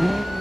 嗯